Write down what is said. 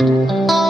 Música